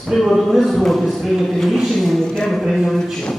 з приводу незгоди з прийнятим рішенням, яке ми прийняли вчора.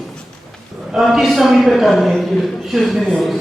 А ті самі питання, які що змінилося?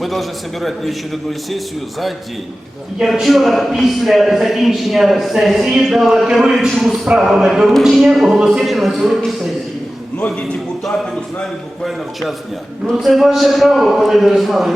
Мы должны собирать неочередную сессию за день. Я вчора після закінчення сесії дала керуючому справами доручення оголосити на сьогодні сесію. Многие депутаты узнали буквально в час дня. Ну це ваше право, коли ви знали.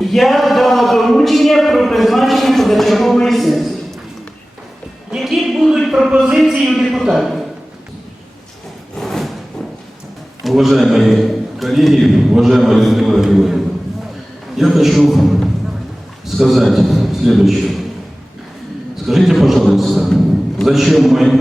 Я дала доручення про призначення позачергової сесії. Які будуть пропозиції у депутатів? Уважаемые коллеги, уважаемая Людмила Григорьевна, я хочу сказать следующее. Скажите, пожалуйста, зачем мы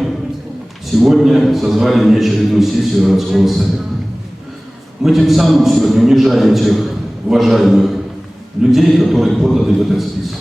сегодня созвали неочередную сессию городского совета? Мы тем самым сегодня унижаем тех уважаемых людей, которые поданы в этот список.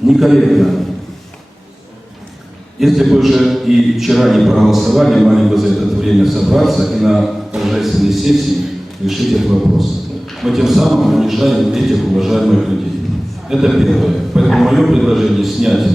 Некорректно. если бы же и вчера не проголосовали, могли бы за это время собраться и на торжественной сессии решить этот вопрос. Мы тем самым унижаем этих уважаемых людей. Это первое. Поэтому мое предложение снять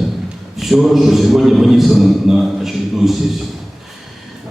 все, что сегодня вынесено на очередную сессию.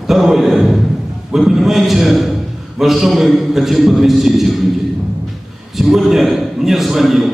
Второе. Вы понимаете, во что мы хотим подвести этих людей? Сегодня мне звонил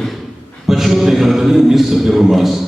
почетный гражданин места Первомайска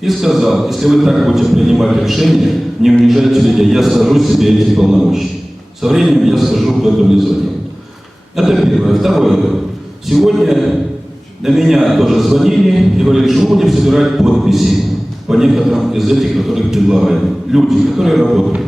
и сказал, если вы так будете принимать решения, не унижайте людей, я сажу себе эти полномочия. Со временем я скажу, кто это мне звонил. Это первое. Второе. Сегодня до меня тоже звонили и говорили, что будем собирать подписи по некоторым из этих, которых предлагаем. Люди, которые работают.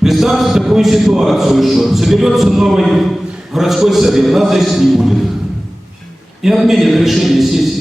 Представьте такую ситуацию, что соберется новый городской совет, нас здесь не будет. И отменят решение сессии.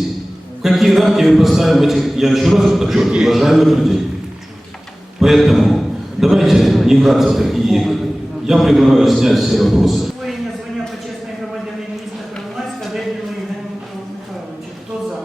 В какие рамки мы поставим этих, я еще раз подчеркиваю, уважаемых людей. Поэтому давайте не играться в такие игры. Я предлагаю снять все вопросы. Присвоєння звання почесний громадянин міста Первомайська Дебілу Євгену Михайловичу. Хто за?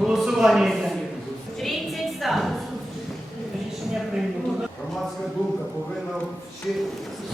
Голосування йде. 30 за. Рішення прийнято. Громадська думка повинна вчити.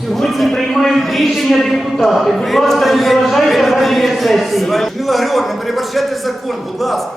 Сьогодні приймають рішення депутати. Будь ласка, не заважайте закон, будь ласка.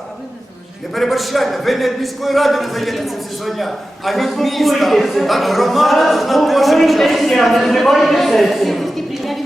Не переборщайте. Ви не від міської ради не даєте ці всі звання, а від міста. Так громада должна теж.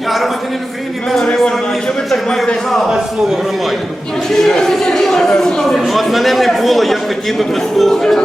Я громадянин України, мешканець Григорівна, ви так маєте право. слово громаді. Ну, от мене не було, я хотів би послухати.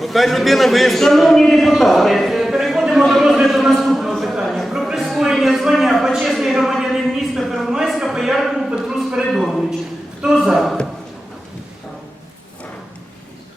Бо хай людина вийшла. Шановні депутати, переходимо до розгляду наступного питання. Про присвоєння звання почесний громадянин міста Первомайська Пояркову Петру Спиридоновичу. Хто за?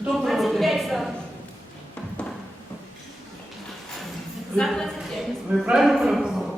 Хто проти? 25 за. За 25. Ви правильно порахували?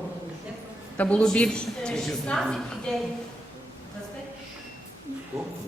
Та було більше. Е, 16 і 9. 25.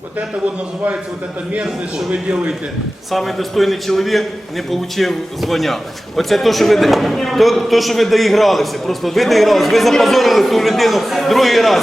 Вот это вот называется вот эта мерзость, що ви делаете. Самый достойний чоловік не получив звання. Оце то, що ви то, то, що ви доігралися. Просто ви доігралися, ви запозорили ту людину другий раз.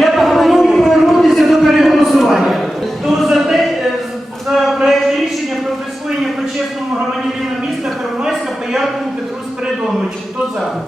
Я пропоную повернутися до переголосування. Хто за те, е, за проект рішення про присвоєння почесному громадянину міста Первомайська Пояркову Петру Спиридоновичу? Хто за?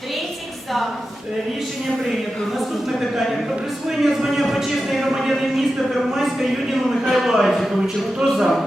30 за. Е, Рішення прийнято. Наступне питання. Про присвоєння звання почесний громадянин міста Первомайська Юдіну Михайлу Айзіковичу. Хто за?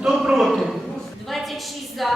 Хто проти? 26 за.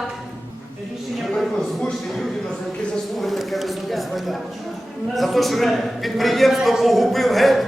Рішення кажу, Звучте людину, за які заслуги таке високе звання. За те, що він підприємство погубив геть,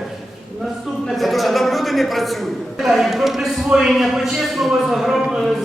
Наступне за те, що питання. там люди не працюють. Питання про присвоєння почесного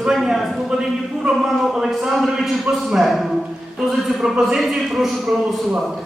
звання Слободенюку Роману Олександровичу посмертно. Хто за цю пропозицію, прошу проголосувати.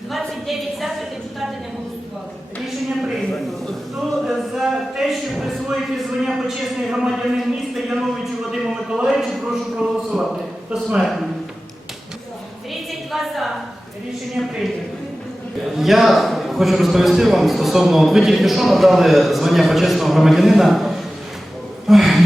29 за, депутати не голосували. Рішення прийнято. Хто е, за те, щоб присвоїти звання почесний громадянин міста Яновичу Вадиму Миколаївичу, прошу проголосувати. Посмертно. 32 за. Рішення прийнято. Я хочу розповісти вам стосовно, ви тільки що надали звання почесного громадянина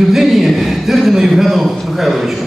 людині Дирдіну Євгену Михайловичу.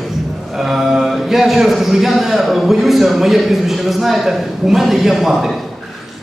Е, я ще раз кажу, я не боюся, моє прізвище ви знаєте, у мене є мати.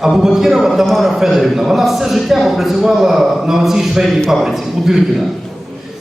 Абубакірова Тамара Федорівна. Вона все життя попрацювала на цій швейній фабриці у Дирдіна.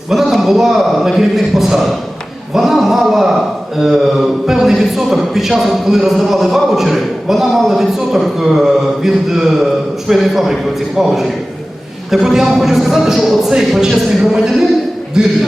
Вона там була на керівних посадах. Вона мала е, під час, коли роздавали ваучери, вона мала відсоток е, від е, швейної фабрики оцих ваучерів. Так от я вам хочу сказати, що оцей почесний громадянин Дирня,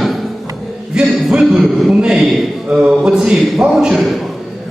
він видурив у неї е, оці ваучери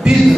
під,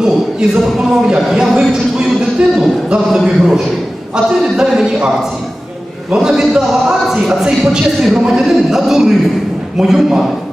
ну, і запропонував як, я вивчу твою дитину, дам тобі гроші, а ти віддай мені акції. Вона віддала акції, а цей почесний громадянин надурив мою маму.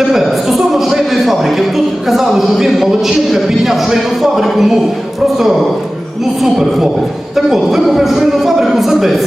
Тепер, стосовно швейної фабрики, тут казали, що він молодчинка, підняв швейну фабрику, ну просто ну супер хлопець. Так от, викупив швейну фабрику за 10.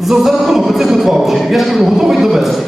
За, за рахунок оцих от. Я ж кажу, готовий довести.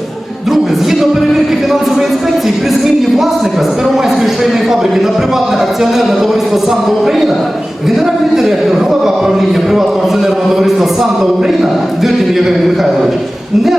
Друге, згідно перевірки фінансової інспекції, при зміні власника з Первомайської швейної фабрики на приватне акціонерне товариство Санта Україна, генеральний директор, голова правління приватного акціонерного товариства Санта Україна Дирдін Євгеній Михайлович не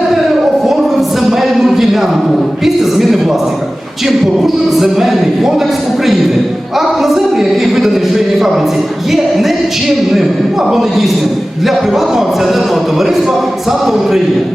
після зміни власника, чим порушив земельний кодекс України. Акт на землю, який виданий швейній фабриці, є нечинним ну, або недійсним для приватного акціонерного товариства Санта Україна.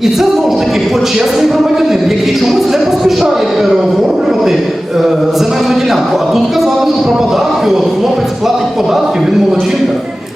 І це знову ж таки почесний громадянин, який чомусь не поспішає переоформлювати е, земельну ділянку. А тут казали, що про податки, от хлопець платить податки, він молодчинка.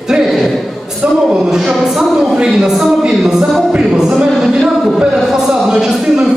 Третє. Встановлено, що Санта Україна самовільно захопила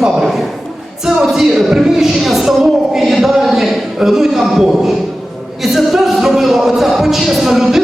фабрики. Це оці е, приміщення, столовки, їдальні, е, ну і там поруч. І це теж зробила оця почесна людина,